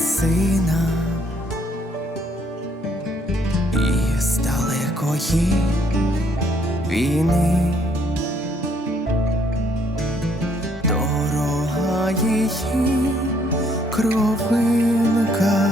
сина і з далекої війни дорога її кровинка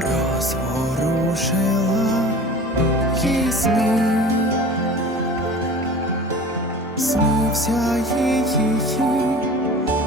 розворушила її сни. Снився її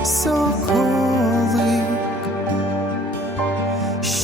сокол.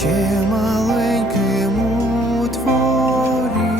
Ще маленьким у творі,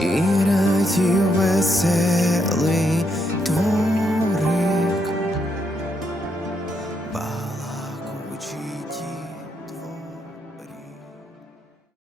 і радів веселий